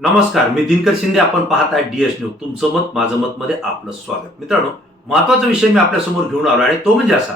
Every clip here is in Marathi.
नमस्कार मी दिनकर शिंदे. आपण पाहत आहे डीएस न्यूज तुमचं मत माझं मत मध्ये आपलं स्वागत. मित्रांनो महत्त्वाचा विषय मी आपल्यासमोर घेऊन आलो आणि तो म्हणजे असा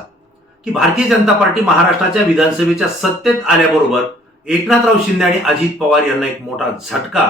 की भारतीय जनता पार्टी महाराष्ट्राच्या विधानसभेच्या सत्तेत आल्याबरोबर एकनाथराव शिंदे आणि अजित पवार यांना एक मोठा झटका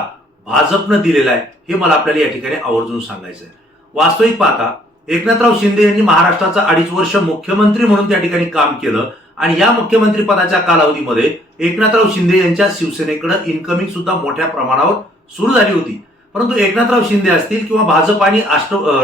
भाजपनं दिलेला आहे हे मला आपल्याला या ठिकाणी आवर्जून सांगायचं आहे वास्तविक पाहता एकनाथराव शिंदे यांनी महाराष्ट्राचं अडीच वर्ष मुख्यमंत्री म्हणून त्या ठिकाणी काम केलं आणि या मुख्यमंत्री पदाच्या कालावधीमध्ये एकनाथराव शिंदे यांच्या शिवसेनेकडे इन्कमिंग सुद्धा मोठ्या प्रमाणावर सुरू झाली होती. परंतु एकनाथराव शिंदे असतील किंवा भाजप आणि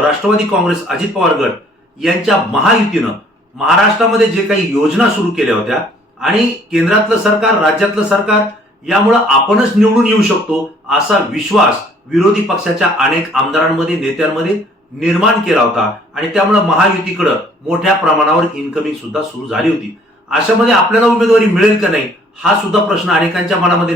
राष्ट्रवादी काँग्रेस अजित पवार गट यांच्या महायुतीनं महाराष्ट्रामध्ये जे काही योजना सुरू केल्या होत्या आणि केंद्रातलं सरकार राज्यातलं सरकार यामुळं आपणच निवडून येऊ शकतो असा विश्वास विरोधी पक्षाच्या अनेक आमदारांमध्ये नेत्यांमध्ये निर्माण केला होता आणि त्यामुळे महायुतीकडं मोठ्या प्रमाणावर इन्कमिंग सुद्धा सुरू झाली होती. अशामध्ये आपल्याला उमेदवारी मिळेल का नाही हा सुद्धा प्रश्न अनेकांच्या मनामध्ये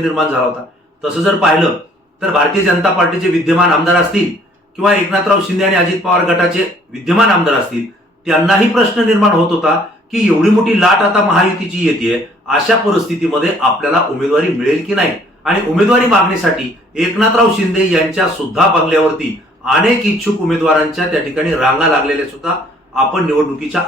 निर्माण झाला होता. तसं जर पाहिलं तर भारतीय जनता पार्टीचे विद्यमान आमदार असतील किंवा एकनाथराव शिंदे आणि अजित पवार गटाचे विद्यमान आमदार असतील त्यांनाही प्रश्न निर्माण होत होता की एवढी मोठी लाट आता महायुतीची येते अशा परिस्थितीमध्ये आपल्याला उमेदवारी मिळेल की नाही? आणि उमेदवारी मागणीसाठी एकनाथराव शिंदे यांच्या सुद्धा बंगल्यावरती अनेक इच्छुक उमेदवारांच्या त्या ठिकाणी रांगा लागलेल्या सुद्धा आपण निवडणुकीच्या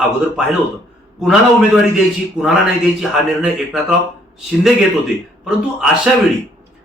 अगोदर पाहिलं होतं. कुणाला उमेदवारी द्यायची कुणाला नाही द्यायची हा निर्णय एकनाथराव शिंदे घेत होते. परंतु अशा वेळी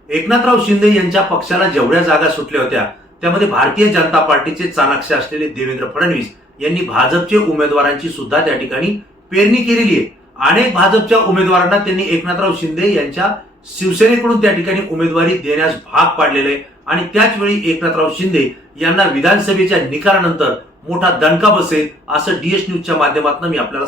एकनाथराव शिंदे यांच्या पक्षाला जेवढ्या जागा सुटल्या होत्या त्यामध्ये भारतीय जनता पार्टीचे चाणाक्ष असलेले देवेंद्र फडणवीस यांनी भाजपचे उमेदवारांची सुद्धा त्या ठिकाणी पेरणी केलेली आहे. अनेक भाजपच्या उमेदवारांना त्यांनी एकनाथराव शिंदे यांच्या शिवसेनेकडून त्या ठिकाणी उमेदवारी देण्यास भाग पाडलेले आहे. आणि त्याच वेळी एकनाथराव शिंदे यांना विधानसभेच्या निकालानंतर मोठा दणका बसेल असं डीएस न्यूजच्या माध्यमातून मी आपल्याला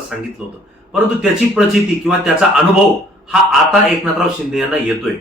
सांगितलं होतं. परंतु त्याची प्रचिती किंवा त्याचा अनुभव हा आता एकनाथराव शिंदे यांना येतोय.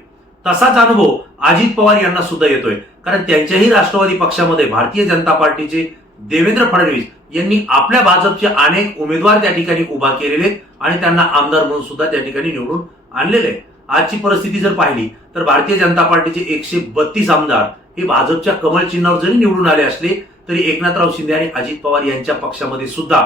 तसाच अनुभव अजित पवार यांना सुद्धा येतोय. कारण त्यांच्याही राष्ट्रवादी पक्षामध्ये भारतीय जनता पार्टीचे देवेंद्र फडणवीस यांनी आपल्या भाजपचे अनेक उमेदवार त्या ठिकाणी उभा केलेले आणि त्यांना आमदार म्हणून सुद्धा त्या ठिकाणी निवडून आणलेले आजची परिस्थिती जर पाहिली तर भारतीय जनता पार्टीचे एकशे बत्तीस आमदार हे भाजपच्या कमल चिन्हावर जरी निवडून आले असले तरी एकनाथराव शिंदे आणि अजित पवार यांच्या पक्षामध्ये सुद्धा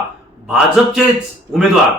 भाजपचेच उमेदवार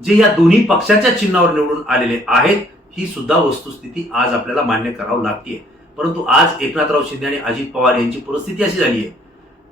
जे या दोन्ही पक्षाच्या चिन्हावर निवडून आलेले आहेत ही सुद्धा वस्तुस्थिती आज आपल्याला मान्य करावं लागते परंतु आज एकनाथराव शिंदे आणि अजित पवार यांची परिस्थिती अशी झाली आहे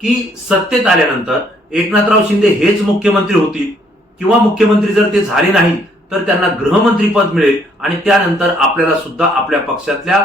की सत्तेत आल्यानंतर एकनाथराव शिंदे हेच मुख्यमंत्री होतील किंवा मुख्यमंत्री जर ते झाले नाही तर त्यांना गृहमंत्री पद मिळेल आणि त्यानंतर आपल्याला सुद्धा आपल्या पक्षातल्या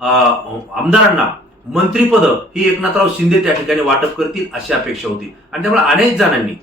अं, आमदारांना मंत्रीपद ही एकनाथराव शिंदे त्या ठिकाणी वाटप करतील अशी अपेक्षा होती. आणि त्यामुळे अनेक जणांनी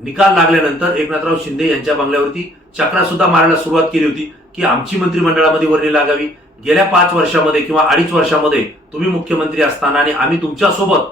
निकाल लागल्यानंतर एकनाथराव शिंदे यांच्या बंगल्यावरती चक्रा सुद्धा मारायला सुरुवात केली होती की आमची मंत्रिमंडळामध्ये वर्णी लागावी. गेल्या पाच वर्षामध्ये किंवा अडीच वर्षामध्ये तुम्ही मुख्यमंत्री असताना आणि आम्ही तुमच्यासोबत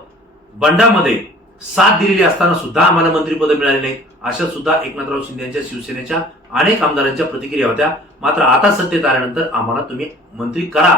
बंडामध्ये साथ दिलेली असताना सुद्धा आम्हाला मंत्रिपद मिळाली नाही. अशा सुद्धा एकनाथराव शिंदे यांच्या शिवसेनेच्या अनेक आमदारांच्या प्रतिक्रिया होत्या. मात्र आता सत्तेत आल्यानंतर आम्हाला तुम्ही मंत्री करा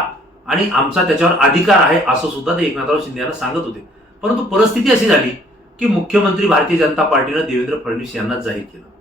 आणि आमचा त्याच्यावर अधिकार आहे असं सुद्धा ते एकनाथराव शिंदे यांना सांगत होते. परंतु परिस्थिती अशी झाली की मुख्यमंत्री भारतीय जनता पार्टीनं देवेंद्र फडणवीस यांना जाहीर केलं.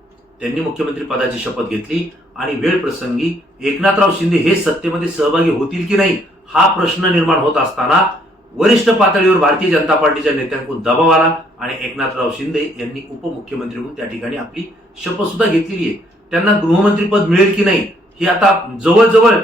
त्यांनी मुख्यमंत्री पदाची शपथ घेतली आणि वेळ प्रसंगी एकनाथराव शिंदे हे सत्तेमध्ये सहभागी होतील की नाही हा प्रश्न निर्माण होत असताना वरिष्ठ पातळीवर भारतीय जनता पार्टीच्या नेत्यांकडून दबाव आला आणि एकनाथराव शिंदे यांनी उपमुख्यमंत्री म्हणून त्या ठिकाणी आपली शपथ सुद्धा घेतलेली आहे. त्यांना गृहमंत्री पद मिळेल की नाही हे आता जवळजवळ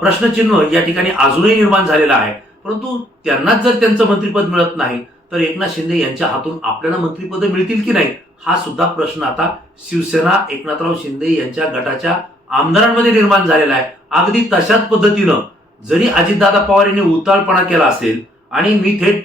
प्रश्नचिन्ह या ठिकाणी अजूनही निर्माण झालेलं आहे. परंतु त्यांनाच जर त्यांचं मंत्रिपद मिळत नाही तर एकनाथ शिंदे यांच्या हातून आपल्याला मंत्रिपद मिळतील की नाही? हा सुद्धा प्रश्न आता शिवसेना एकनाथराव शिंदे यांच्या गटाच्या आमदारांमध्ये निर्माण झालेला आहे. अगदी तशाच पद्धतीनं जरी अजितदादा पवार यांनी उताळपणा केला असेल आणि मी थेट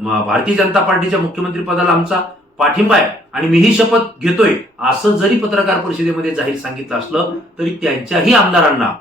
भारतीय जनता पार्टीच्या मुख्यमंत्री पदाला आमचा पाठिंबा आहे आणि मीही शपथ घेतोय असं जरी पत्रकार परिषदेमध्ये जाहीर सांगितलं असलं तरी त्यांच्याही आमदारांना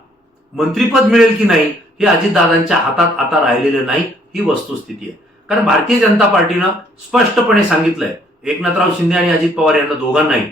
मंत्रीपद मिळेल की नाही हे अजितदादांच्या हातात आता राहिलेलं नाही ही वस्तुस्थिती आहे. कारण भारतीय जनता पार्टीनं स्पष्टपणे सांगितलंय एकनाथराव शिंदे आणि अजित पवार यांना दोघांनाही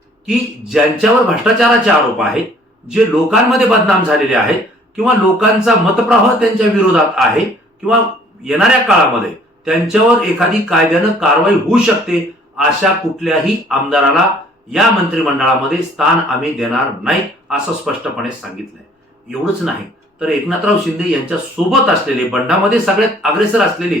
की ज्यांच्यावर भ्रष्टाचाराचे आरोप आहेत जे लोकांमध्ये बदनाम झालेले आहेत किंवा लोकांचा मतप्रवाह त्यांच्या विरोधात आहे किंवा येणाऱ्या काळामध्ये त्यांच्यावर एखादी कायद्यानं कारवाई होऊ शकते अशा कुठल्याही आमदाराला या मंत्रिमंडळामध्ये स्थान आम्ही देणार नाही असं स्पष्टपणे सांगितलंय. एवढंच नाही तर एकनाथराव शिंदे यांच्या सोबत असलेले बंडामध्ये सगळ्यात अग्रेसर असलेले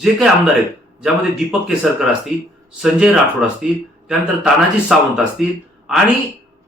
जे काही आमदार आहेत ज्यामध्ये दीपक केसरकर असतील संजय राठोड असतील त्यानंतर तानाजी सावंत असतील आणि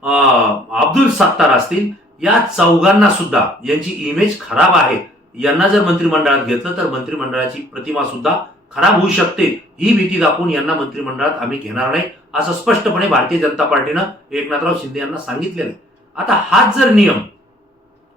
अं, अब्दुल सत्तार असतील या चौघांना सुद्धा यांची इमेज खराब आहे. यांना जर मंत्रिमंडळात घेतलं तर मंत्रिमंडळाची प्रतिमा सुद्धा खराब होऊ शकते. ही भीती दाखवून यांना मंत्रिमंडळात आम्ही घेणार नाही असं स्पष्टपणे भारतीय जनता पार्टीनं एकनाथराव शिंदे यांना सांगितलेलं आहे. आता हाच जर नियम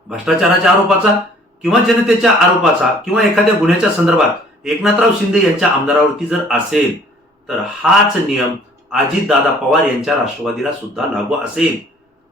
भ्रष्टाचाराच्या आरोपाचा किंवा जनतेच्या आरोपाचा किंवा एखाद्या गुन्ह्याच्या संदर्भात एकनाथराव शिंदे यांच्या आमदारावरती जर असेल तर हाच नियम अजितदादा पवार यांच्या राष्ट्रवादीला सुद्धा लागू असेल.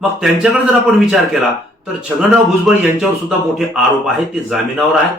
मग त्यांच्याकडे जर आपण विचार केला तर छगनराव भुजबळ यांच्यावर सुद्धा मोठे आरोप आहेत ते जामिनावर आहेत.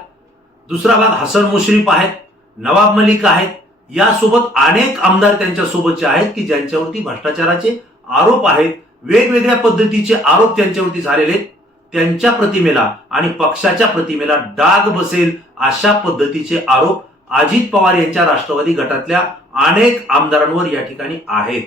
दुसरा भाग हसन मुश्रीफ आहेत नवाब मलिक आहेत. यासोबत अनेक आमदार त्यांच्या सोबतचे आहेत की ज्यांच्यावरती भ्रष्टाचाराचे आरोप आहेत वेगवेगळ्या पद्धतीचे आरोप त्यांच्यावरती झालेले आहेत. त्यांच्या प्रतिमेला आणि पक्षाच्या प्रतिमेला डाग बसेल अशा पद्धतीचे आरोप अजित पवार यांच्या राष्ट्रवादी गटातल्या अनेक आमदारांवर या ठिकाणी आहेत.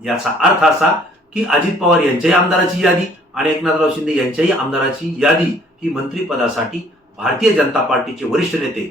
याचा अर्थ असा की अजित पवार यांच्याही आमदाराची यादी आणि एकनाथराव शिंदे यांच्याही आमदाराची यादी ही मंत्रिपदासाठी भारतीय जनता पार्टीचे वरिष्ठ नेते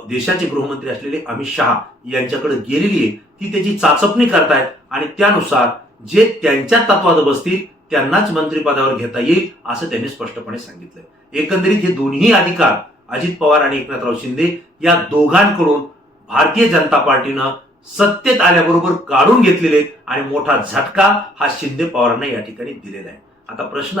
देशाचे गृहमंत्री असलेले अमित शहा यांच्याकडे गेलेली आहे. ती त्याची चाचपणी करतायत आणि त्यानुसार जे त्यांच्या तत्वात बसतील त्यांनाच मंत्रिपदावर घेता येईल असं त्यांनी स्पष्टपणे सांगितलंय. एकंदरीत हे दोन्ही अधिकार अजित पवार आणि एकनाथराव शिंदे या दोघांकडून भारतीय जनता पार्टीनं सत्तेत आल्याबरोबर काढून घेतलेले आणि मोठा झटका हा शिंदे पवारांना या ठिकाणी दिलेला आहे. आता प्रश्न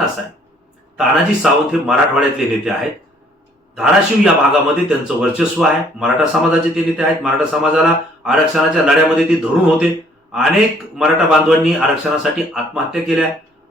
असा आहे तानाजी सावंत हे मराठवाड्यातले नेते आहेत. धाराशिव या भागामध्ये त्यांचं वर्चस्व आहे. मराठा समाजाचे ते नेते आहेत. मराठा समाजाला आरक्षणाच्या लढ्यामध्ये ते धरून होते. अनेक मराठा बांधवांनी आरक्षणासाठी आत्महत्या केल्या.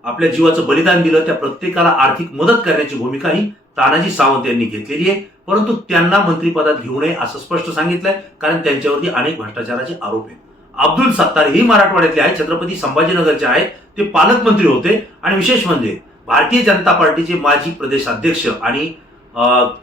आपल्या जीवाचं बलिदान दिलं त्या प्रत्येकाला आर्थिक मदत करण्याची भूमिका ही तानाजी सावंत यांनी घेतलेली आहे. परंतु त्यांना मंत्रिपदात घेऊ नये असं स्पष्ट सांगितलंय कारण त्यांच्यावरती अनेक भ्रष्टाचाराचे आरोप आहेत. अब्दुल सत्तार ही मराठवाड्यातले आहेत छत्रपती संभाजीनगरचे आहेत ते पालकमंत्री होते. आणि विशेष म्हणजे भारतीय जनता पार्टीचे माजी प्रदेशाध्यक्ष आणि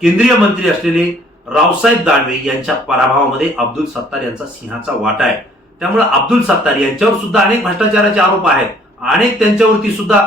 केंद्रीय मंत्री असलेले रावसाहेब दानवे यांच्या पराभवामध्ये अब्दुल सत्तार यांचा सिंहाचा वाटा आहे. त्यामुळे अब्दुल सत्तार यांच्यावर सुद्धा अनेक भ्रष्टाचाराचे आरोप आहेत. अनेक त्यांच्यावरती सुद्धा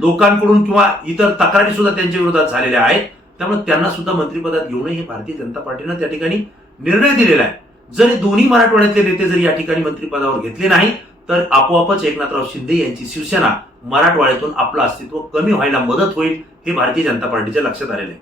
लोकांकडून किंवा इतर तक्रारी सुद्धा त्यांच्या विरोधात झालेल्या आहेत. त्यामुळे त्यांना सुद्धा मंत्रिपदात घेऊ नये हे भारतीय जनता पार्टीनं त्या ठिकाणी निर्णय दिलेला आहे. जरी दोन्ही मराठवाड्यातले नेते जर या ठिकाणी मंत्रिपदावर घेतले नाही तर आपोआपच एकनाथराव शिंदे यांची शिवसेना मराठवाड्यातून आपलं अस्तित्व कमी व्हायला मदत होईल हे भारतीय जनता पार्टीच्या लक्षात आलेलं आहे.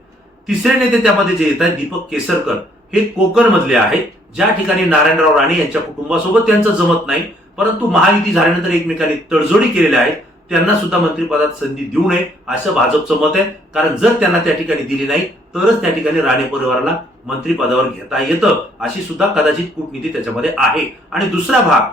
तिसरे नेते त्यामध्ये जे येत आहेत दीपक केसरकर हे कोकणमधले आहेत. ज्या ठिकाणी नारायणराव राणे यांच्या कुटुंबासोबत त्यांचं जमत नाही परंतु महायुती झाल्यानंतर एकमेकांनी तडजोडी केलेल्या आहेत. त्यांना सुद्धा मंत्रिपदात संधी देऊ नये असं भाजपचं मत आहे. कारण जर त्यांना त्या ठिकाणी दिली नाही तरच त्या ठिकाणी राणे परिवाराला मंत्रिपदावर घेता येतं अशी सुद्धा कदाचित कूटनीती त्याच्यामध्ये आहे. आणि दुसरा भाग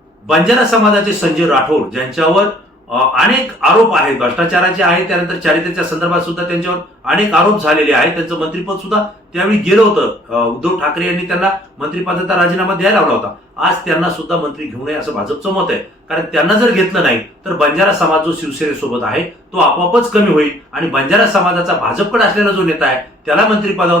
बंजारा समाजाचे संजय राठोड ज्यांच्यावर अनेक आरोप आहेत भ्रष्टाचाराचे आहेत त्यानंतर चारित्र्याच्या संदर्भात सुद्धा त्यांच्यावर अनेक आरोप झालेले आहेत. त्यांचं मंत्रिपद सुद्धा त्यावेळी गेलं होतं उद्धव ठाकरे यांनी त्यांना मंत्रिपदाचा राजीनामा द्यायला लावला होता. आज त्यांना सुद्धा मंत्री घेऊ नये असं भाजपचं मत आहे. कारण त्यांना जर घेतलं नाही तर बंजारा समाज जो शिवसेनेसोबत आहे तो आपोआपच कमी होईल आणि बंजारा समाजाचा भाजपकडे असलेला जो नेता आहे त्याला मंत्रिपदावर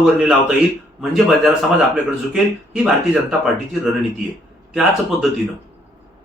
वर्णी लावता येईल. म्हणजे बंजारा समाज आपल्याकडे झुकेल ही भारतीय जनता पार्टीची रणनीती आहे. त्याच पद्धतीनं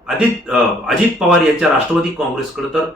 अजित अजित पवार यांच्या राष्ट्रवादी काँग्रेसकडे तर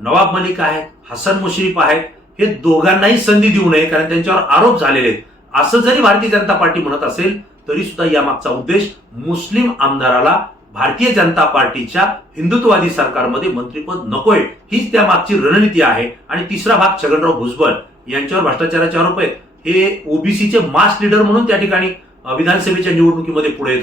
नवाब मलिक आहेत हसन मुश्रीफ आहेत हे दोघांनाही संधी देऊ नये कारण त्यांच्यावर आरोप झालेले आहेत. असं जरी भारतीय जनता पार्टी म्हणत असेल तरी सुद्धा यामागचा उद्देश मुस्लिम आमदाराला भारतीय जनता पार्टीच्या हिंदुत्ववादी सरकारमध्ये मंत्रिपद नकोय. हीच त्या मागची रणनीती आहे. आणि तिसरा भाग छगनराव भुजबळ यांच्यावर भ्रष्टाचाराचे आरोप आहेत. हे ओबीसीचे मास लीडर म्हणून त्या ठिकाणी विधानसभेच्या निवडणुकीमध्ये पुढे येत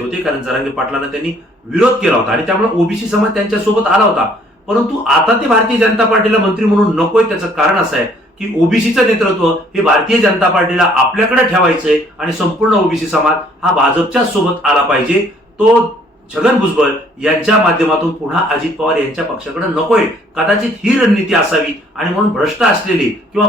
होते कारण जरांगे पाटलांना त्यांनी विरोध केला होता. आणि त्यामुळे ओबीसी समाज त्यांच्यासोबत आला होता. परंतु आता ते भारतीय जनता पार्टीला मंत्री म्हणून नकोय त्याचं कारण असं आहे. की ओबीसीचं नेतृत्व हे भारतीय जनता पार्टीला आपल्याकडे ठेवायचंय आणि संपूर्ण ओबीसी समाज हा भाजपच्या सोबत आला पाहिजे. तो छगन भुजबळ यांच्या माध्यमातून पुन्हा अजित पवार यांच्या पक्षाकडे नकोय. कदाचित ही रणनीती असावी आणि म्हणून भ्रष्ट असलेले किंवा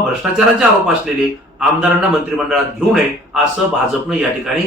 भ्रष्टाचाराचे आरोप असलेले आमदारांना मंत्रिमंडळात घेऊ नये असं भाजपनं या ठिकाणी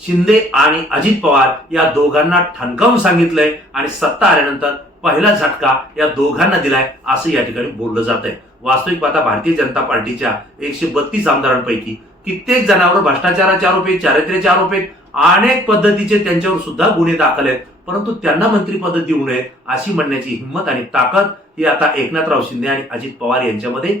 शिंदे आणि अजित पवार या दोघांना ठणकावून सांगितलंय आणि सत्ता आल्यानंतर पहिला झटका या दोघांना दिलाय असं या ठिकाणी बोललं जात आहे वास्तविक पाहता भारतीय जनता पार्टीच्या एकशे बत्तीस आमदारांपैकी कित्येक जणांवर भ्रष्टाचाराचे आरोप आहेत चारित्र्याचे आरोप आहेत अनेक पद्धतीचे त्यांच्यावर सुद्धा गुन्हे दाखल आहेत. परंतु त्यांना मंत्रिपद देऊ नये अशी म्हणण्याची हिंमत आणि ताकद ही आता एकनाथराव शिंदे आणि अजित पवार यांच्यामध्ये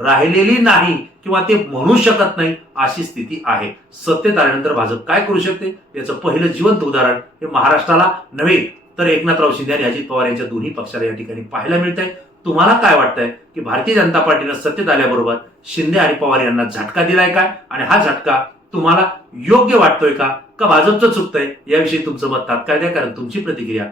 राहिलेली नाही किंवा ते म्हणू शकत नाही अशी स्थिती आहे. सत्तेत आल्यानंतर भाजप काय करू शकते? याचं पहिलं जिवंत उदाहरण हे महाराष्ट्राला नव्हे तर एकनाथराव शिंदे आणि अजित पवार यांच्या दोन्ही पक्षाला या ठिकाणी पाहायला मिळत आहे तुम्हाला काय वाटतंय की भारतीय जनता पार्टीनं सत्तेत आल्याबरोबर शिंदे आणि पवार यांना झटका दिलाय काय आणि हा झटका तुम्हाला योग्य वाटतोय का? का भाजपचं चुकतंय? याविषयी तुमचं मत तात्काळ द्या कारण तुमची प्रतिक्रिया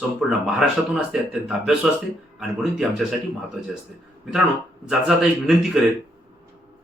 संपूर्ण महाराष्ट्रातून असते अत्यंत अभ्यासू असते आणि म्हणून ती आमच्यासाठी महत्वाची असते. मित्रांनो जात जाता एक विनंती करेल.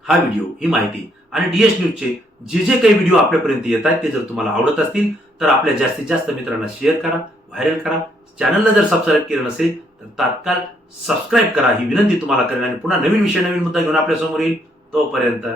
हा व्हिडिओ ही माहिती आणि डीएस न्यूजचे जे जे काही व्हिडिओ आपल्यापर्यंत येत आहेत ते जर तुम्हाला आवडत असतील तर आपल्या जास्तीत जास्त मित्रांना शेअर करा व्हायरल करा. चॅनलला जर सबस्क्राईब केलं नसेल तर तात्काळ सबस्क्राईब करा. ही विनंती तुम्हाला करेन आणि पुन्हा नवीन विषय नवीन मुद्दा घेऊन आपल्यासमोर येईल तोपर्यंत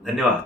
धन्यवाद.